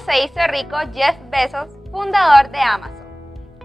se hizo rico Jeff Bezos, fundador de Amazon?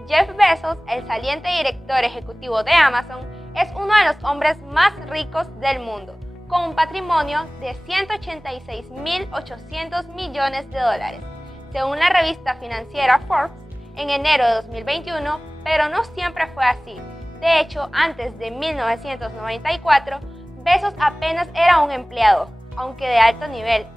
Jeff Bezos, el saliente director ejecutivo de Amazon, es uno de los hombres más ricos del mundo, con un patrimonio de 186.800 millones de dólares, según la revista financiera Forbes, en enero de 2021, pero no siempre fue así. De hecho, antes de 1994, Bezos apenas era un empleado, aunque de alto nivel,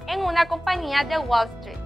en una compañía de Wall Street.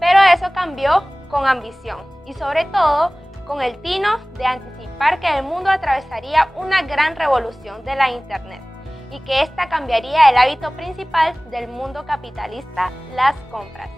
Pero eso cambió con ambición y sobre todo con el tino de anticipar que el mundo atravesaría una gran revolución de la Internet y que esta cambiaría el hábito principal del mundo capitalista, las compras.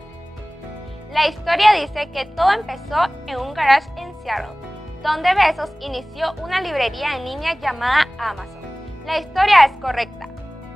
La historia dice que todo empezó en un garage en Seattle, donde Bezos inició una librería en línea llamada Amazon. La historia es correcta,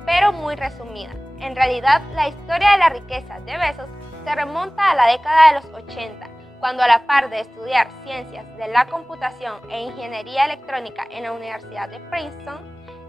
pero muy resumida. En realidad, la historia de la riqueza de Bezos se remonta a la década de los 80, cuando a la par de estudiar ciencias de la computación e ingeniería electrónica en la Universidad de Princeton,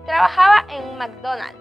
trabajaba en un McDonald's.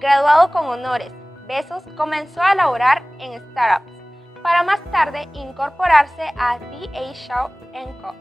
Graduado con honores, Bezos comenzó a laborar en startups, para más tarde incorporarse a D.A. Shaw Co.,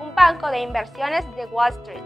un banco de inversiones de Wall Street.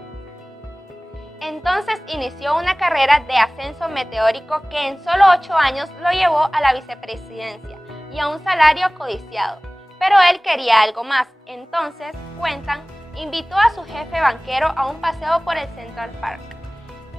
Entonces inició una carrera de ascenso meteórico que en solo ocho años lo llevó a la vicepresidencia y a un salario codiciado. Pero él quería algo más, entonces, cuentan, invitó a su jefe banquero a un paseo por el Central Park,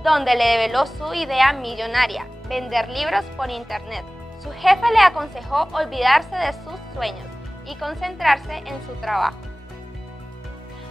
donde le develó su idea millonaria, vender libros por internet. Su jefe le aconsejó olvidarse de sus sueños y concentrarse en su trabajo.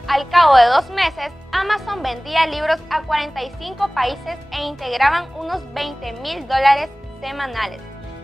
Al cabo de dos meses, Amazon vendía libros a 45 países e integraban unos 20 mil dólares semanales.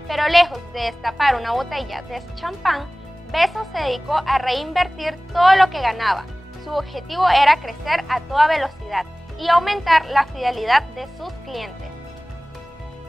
Pero lejos de destapar una botella de champán, Bezos se dedicó a reinvertir todo lo que ganaba. Su objetivo era crecer a toda velocidad y aumentar la fidelidad de sus clientes.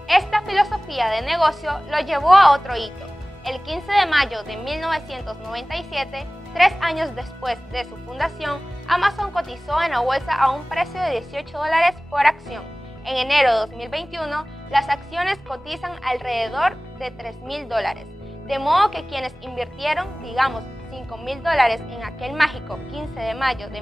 Esta filosofía de negocio lo llevó a otro hito. El 15 de mayo de 1997, tres años después de su fundación, Amazon cotizó en la bolsa a un precio de 18 dólares por acción. En enero de 2021, las acciones cotizan alrededor de 3 mil dólares. De modo que quienes invirtieron, digamos, 5 mil dólares en aquel mágico 15 de mayo de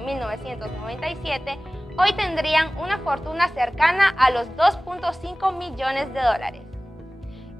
1997, hoy tendrían una fortuna cercana a los 2.5 millones de dólares.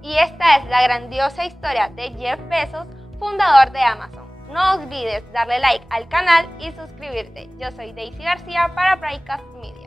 Y esta es la grandiosa historia de Jeff Bezos, fundador de Amazon. No olvides darle like al canal y suscribirte. Yo soy Daisy García para Brightcast Media.